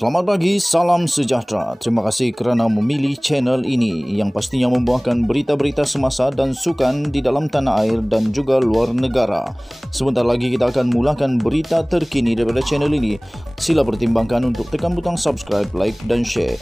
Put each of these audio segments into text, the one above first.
Selamat pagi, salam sejahtera. Terima kasih kerana memilih channel ini yang pastinya membuahkan berita-berita semasa dan sukan di dalam tanah air dan juga luar negara. Sebentar lagi kita akan mulakan berita terkini daripada channel ini. Sila pertimbangkan untuk tekan butang subscribe, like dan share.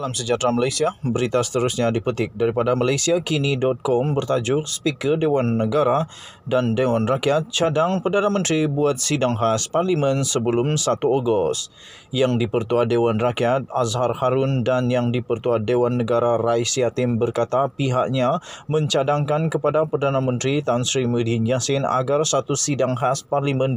Salam sejahtera Malaysia. Berita seterusnya dipetik daripada malaysiakini.com bertajuk Speaker Dewan Negara dan Dewan Rakyat cadang Perdana Menteri buat sidang khas Parlimen sebelum 1 Ogos. Yang di-Pertua Dewan Rakyat Azhar Harun dan yang di-Pertua Dewan Negara Rais Yatim berkata pihaknya mencadangkan kepada Perdana Menteri Tan Sri Muhyiddin Yassin agar satu sidang khas Parlimen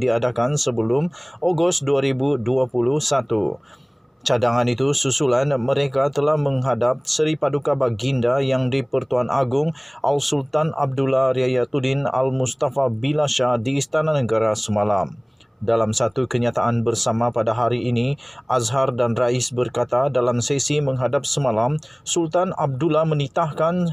diadakan sebelum Ogos 2021. Cadangan itu susulan mereka telah menghadap Seri Paduka Baginda yang di Pertuan Agong Al-Sultan Abdullah Riayatuddin Al-Mustafa Bilasha di Istana Negara semalam. Dalam satu kenyataan bersama pada hari ini, Azhar dan Rais berkata dalam sesi menghadap semalam, Sultan Abdullah menitahkan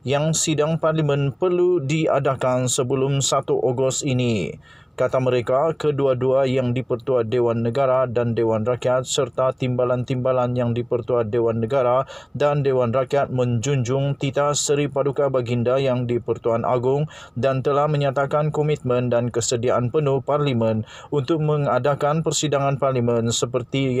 yang sidang parlimen perlu diadakan sebelum 1 Ogos ini. Kata mereka, kedua-dua yang dipertua Dewan Negara dan Dewan Rakyat serta timbalan-timbalan yang dipertua Dewan Negara dan Dewan Rakyat menjunjung titah Seri Paduka Baginda yang di Pertuan Agong dan telah menyatakan komitmen dan kesediaan penuh Parlimen untuk mengadakan persidangan Parlimen seperti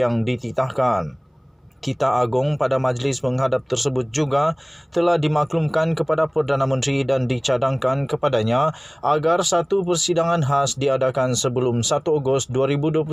yang dititahkan. Kita Agong pada majlis menghadap tersebut juga telah dimaklumkan kepada Perdana Menteri dan dicadangkan kepadanya agar satu persidangan khas diadakan sebelum 1 Ogos 2021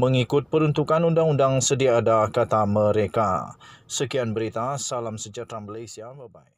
mengikut peruntukan undang-undang sedia ada kata mereka. Sekian berita, salam sejahtera Malaysia. Bye-bye.